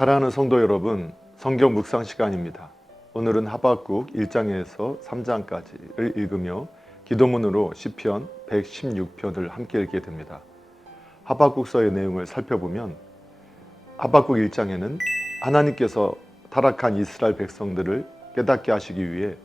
사랑하는 성도 여러분, 성경 묵상 시간입니다. 오늘은 하박국 1장에서 3장까지를 읽으며 기도문으로 시편 116편을 함께 읽게 됩니다. 하박국서의 내용을 살펴보면 하박국 1장에는 하나님께서 타락한 이스라엘 백성들을 깨닫게 하시기 위해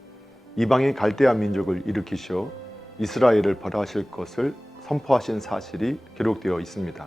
이방인 갈대아 민족을 일으키셔 이스라엘을 벌하실 것을 선포하신 사실이 기록되어 있습니다.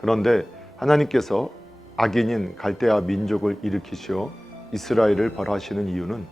그런데 하나님께서 악인인 갈대아 민족을 일으키시어 이스라엘을 벌하시는 이유는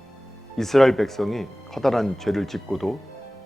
이스라엘 백성이 커다란 죄를 짓고도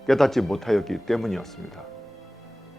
깨닫지 못하였기 때문이었습니다.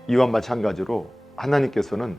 이와 마찬가지로 하나님께서는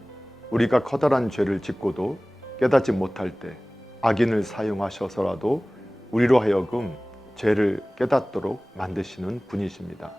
우리가 커다란 죄를 짓고도 깨닫지 못할 때 악인을 사용하셔서라도 우리로 하여금 죄를 깨닫도록 만드시는 분이십니다.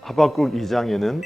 하박국 2장에는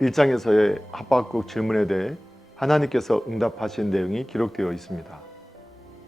1장에서의 하박국 질문에 대해 하나님께서 응답하신 내용이 기록되어 있습니다.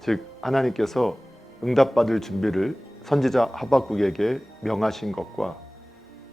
즉 하나님께서 응답받을 준비를 선지자 하박국에게 명하신 것과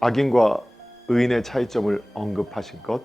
악인과 의인의 차이점을 언급하신 것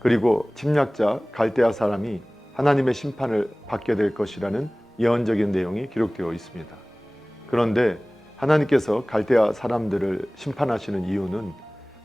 그리고 침략자 갈대아 사람이 하나님의 심판을 받게 될 것이라는 예언적인 내용이 기록되어 있습니다. 그런데 하나님께서 갈대아 사람들을 심판하시는 이유는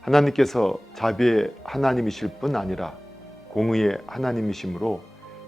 하나님께서 자비의 하나님이실 뿐 아니라 공의의 하나님이시므로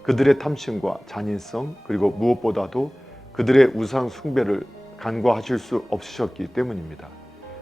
그들의 탐심과 잔인성 그리고 무엇보다도 그들의 우상 숭배를 간과하실 수 없으셨기 때문입니다.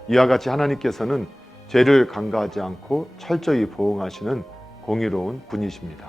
이와 같이 하나님께서는 죄를 간과하지 않고 철저히 보응하시는 공의로운 분이십니다.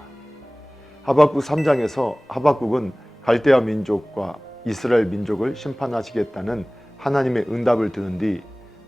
하박국 3장에서 하박국은 갈대아 민족과 이스라엘 민족을 심판하시겠다는 하나님의 응답을 들은 뒤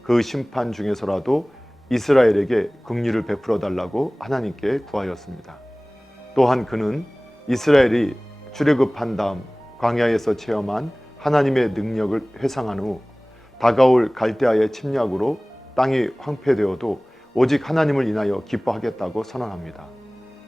그 심판 중에서라도 이스라엘에게 긍휼을 베풀어 달라고 하나님께 구하였습니다. 또한 그는 이스라엘이 출애굽한 다음 광야에서 체험한 하나님의 능력을 회상한 후 다가올 갈대아의 침략으로 땅이 황폐되어도 오직 하나님을 인하여 기뻐하겠다고 선언합니다.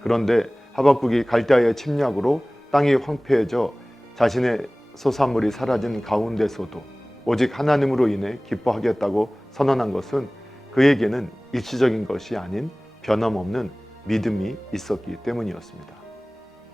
그런데 하박국이 갈대아의 침략으로 땅이 황폐해져 자신의 소산물이 사라진 가운데서도 오직 하나님으로 인해 기뻐하겠다고 선언한 것은 그에게는 일시적인 것이 아닌 변함없는 믿음이 있었기 때문이었습니다.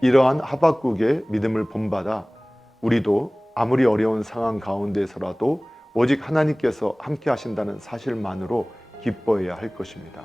이러한 하박국의 믿음을 본받아 우리도 아무리 어려운 상황 가운데서라도 오직 하나님께서 함께 하신다는 사실만으로 기뻐해야 할 것입니다.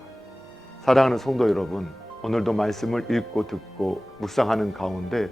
사랑하는 성도 여러분, 오늘도 말씀을 읽고 듣고 묵상하는 가운데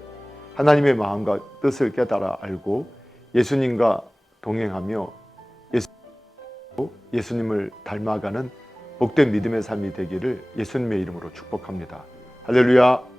하나님의 마음과 뜻을 깨달아 알고 예수님과 동행하며 예수님을 닮아가는 복된 믿음의 삶이 되기를 예수님의 이름으로 축복합니다. 할렐루야.